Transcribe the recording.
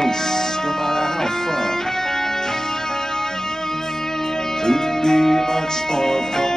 close, no matter how far. Couldn't be much more far.